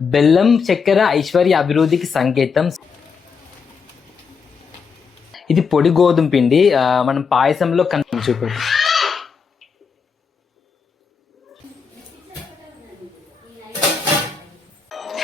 బెల్లం చక్కెర ఐశ్వర్య అభివృద్ధికి సంకేతం. ఇది పొడి గోధుమ పిండి. మనం పాయసంలో కన్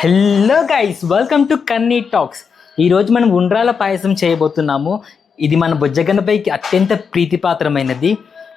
hello guys welcome to Kanni talks ఈరోజు మనం ఉండ్రాల పాయసం చేయబోతున్నాము. ఇది మన బుజ్జగన్నపైకి అత్యంత ప్రీతిపాత్రమైనది.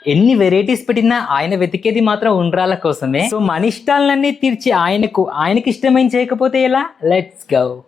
ఎన్ని వెరైటీస్ పెట్టినా ఆయన వెతికేది మాత్రం ఉండ్రాల కోసమే. సో మన ఇష్టాలన్నీ తీర్చి ఆయనకు ఆయనకి ఇష్టమైన చేయకపోతే ఎలా? లెట్స్ గో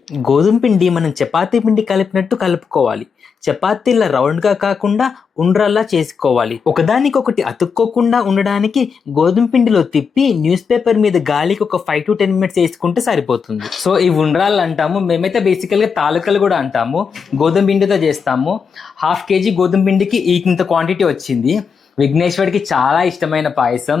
గోధుమ పిండి మనం చపాతీ పిండి కలిపినట్టు కలుపుకోవాలి. చపాతీల రౌండ్గా కాకుండా ఉండ్రల్లా చేసుకోవాలి. ఒకదానికొకటి అతుక్కోకుండా ఉండడానికి గోధుమ పిండిలో తిప్పి న్యూస్ పేపర్ మీద గాలికి ఒక ఫైవ్ టు టెన్ మినిట్స్ వేసుకుంటే సరిపోతుంది. సో ఈ ఉండ్రాలు అంటాము. మేమైతే బేసికల్గా తాలూకలు కూడా అంటాము. గోధుమ పిండితో చేస్తాము. హాఫ్ కేజీ గోధుమ పిండికి ఈ ఇంత క్వాంటిటీ వచ్చింది. విఘ్నేశ్వరికి చాలా ఇష్టమైన పాయసం.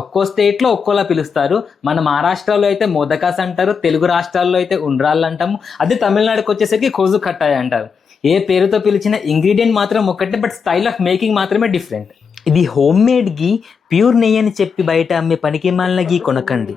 ఒక్కో స్టేట్లో ఒక్కోలా పిలుస్తారు. మన మహారాష్ట్రలో అయితే మోదకాస్ అంటారు తెలుగు రాష్ట్రాల్లో అయితే ఉండ్రాళ్ళు అంటాము. అదే తమిళనాడుకి వచ్చేసరికి కోజు కట్టాయి అంటారు. ఏ పేరుతో పిలిచిన ఇంగ్రీడియంట్ మాత్రం ఒకటే బట్ స్టైల్ ఆఫ్ మేకింగ్ మాత్రమే డిఫరెంట్ ఇది హోమ్ మేడ్ గీ ప్యూర్ నెయ్యి అని చెప్పి బయట అమ్మే పనికి మాలిన గీ కొనకండి.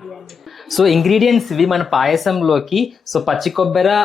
సో ఇంగ్రీడియంట్స్ ఇవి మన పాయసంలోకి. సో పచ్చి కొబ్బరి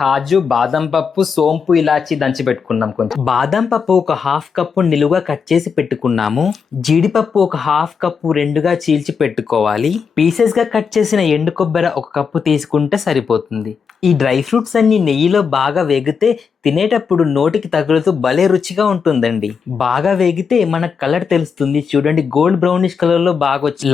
కాజు బాదం పప్పు సోంపు ఇలాచి దంచి పెట్టుకున్నాం కొంచెం. బాదం పప్పు ఒక హాఫ్ కప్పు నిలువుగా కట్ చేసి పెట్టుకున్నాము. జీడిపప్పు ఒక హాఫ్ కప్పు రెండుగా చీల్చి పెట్టుకోవాలి. పీసెస్గా కట్ చేసిన ఎండు కొబ్బరి ఒక కప్పు తీసుకుంటే సరిపోతుంది. ఈ డ్రై ఫ్రూట్స్ అన్ని నెయ్యిలో బాగా వేగితే తినేటప్పుడు నోటికి తగులుతూ భలే రుచిగా ఉంటుందండి. బాగా వేగితే మనకు కలర్ తెలుస్తుంది. చూడండి గోల్డ్ బ్రౌనిష్ కలర్లో బాగా వచ్చి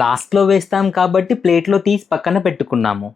లాస్ట్లో వేస్తాం కాబట్టి ప్లేట్లో తీసి పక్కన పెట్టుకున్నాము.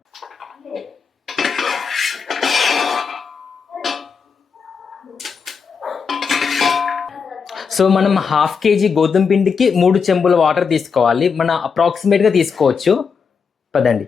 సో మనం హాఫ్ కేజీ గోధుమ పిండికి మూడు చెంబుల వాటర్ తీసుకోవాలి. మన అప్రాక్సిమేట్గా తీసుకోవచ్చు. పదండి.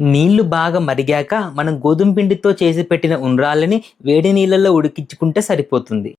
నీళ్ళు బాగా మరిగాక మనం గోధుమ పిండితో చేసి పెట్టిన ఉండ్రాలని వేడి నీళ్ళల్లో ఉడికించుకుంటే సరిపోతుంది.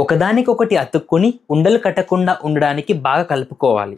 ఒకదానికొకటి అతుక్కుని ఉండలు కట్టకుండా ఉండడానికి బాగా కలుపుకోవాలి.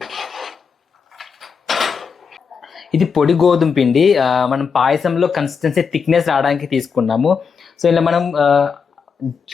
ఇది పొడి గోధుమ పిండి. మనం పాయసంలో కన్సిస్టెన్సీ థిక్నెస్ రావడానికి తీసుకున్నాము. సో ఇలా మనం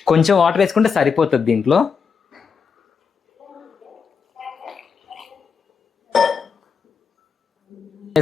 కొంచెం వాటర్ వేసుకుంటే సరిపోతుంది దీంట్లో.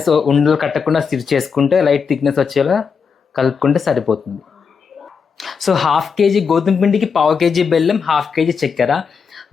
సో ఉండలు కట్టకుండా స్టిచ్ చేసుకుంటే లైట్ థిక్నెస్ వచ్చేలా కలుపుకుంటే సరిపోతుంది. సో హాఫ్ కేజీ గోధుమ పిండికి పావు కేజీ బెల్లం హాఫ్ కేజీ చక్కెర.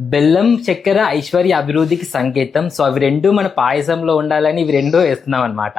బెల్లం చక్కెర ఐశ్వర్య అభివృద్ధికి సంకేతం. సో అవి రెండు మన పాయసంలో ఉండాలని ఇవి రెండూ వేస్తున్నాం అనమాట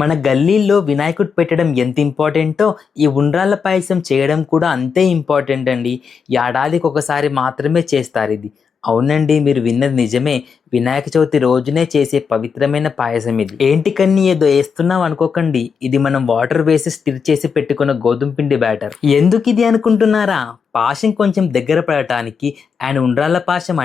మన గల్లీల్లో వినాయకుడు పెట్టడం ఎంత ఇంపార్టెంటో ఈ ఉండ్రాళ్ళ పాయసం చేయడం కూడా అంతే ఇంపార్టెంట్ అండి. ఏడాదికి ఒకసారి మాత్రమే చేస్తారు ఇది. అవునండి మీరు విన్నది నిజమే. వినాయక చవితి రోజునే చేసే పవిత్రమైన పాయసం ఇది. ఏంటి కన్ని ఏదో వేస్తున్నాం అనుకోకండి. ఇది మనం వాటర్ వేసి స్టిర్ చేసి పెట్టుకున్న గోధుమ పిండి బ్యాటర్. ఎందుకు ఇది అనుకుంటున్నారా? పాశం కొంచెం దగ్గర పడటానికి అండ్ ఉండ్రాళ్ళ పాశం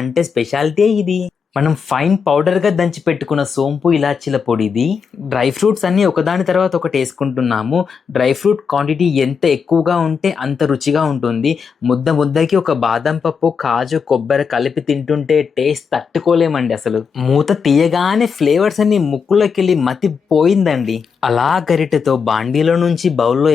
అంటే స్పెషాలిటీ ఇది. మనం ఫైన్ పౌడర్గా దంచి పెట్టుకున్న సోంపు ఇలాచీల పొడిది డ్రై ఫ్రూట్స్ అన్నీ ఒకదాని తర్వాత ఒకటి వేసుకుంటున్నాము. డ్రై ఫ్రూట్ క్వాంటిటీ ఎంత ఎక్కువగా ఉంటే అంత రుచిగా ఉంటుంది. ముద్ద ముద్దకి ఒక బాదం పప్పు కాజు కొబ్బరి కలిపి తింటుంటే టేస్ట్ తట్టుకోలేమండి అసలు. మూత తీయగానే ఫ్లేవర్స్ అన్ని ముక్కులోకి వెళ్ళి మతి పోయిందండి అలా గరిటెతో బాండీలో నుంచి బౌల్లో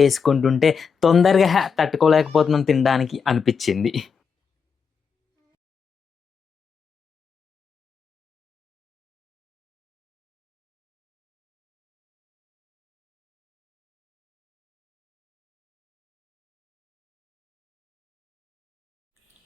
వేసుకుంటుంటే తొందరగా తట్టుకోలేకపోతున్నాం తినడానికి అనిపించింది.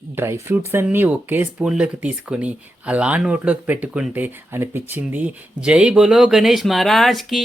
డ్రై ఫ్రూట్స్ అన్నీ ఒకే స్పూన్లోకి తీసుకొని అలా నోట్లోకి పెట్టుకుంటే అనిపించింది. జై బోలో గణేష్ మహారాజ్కి!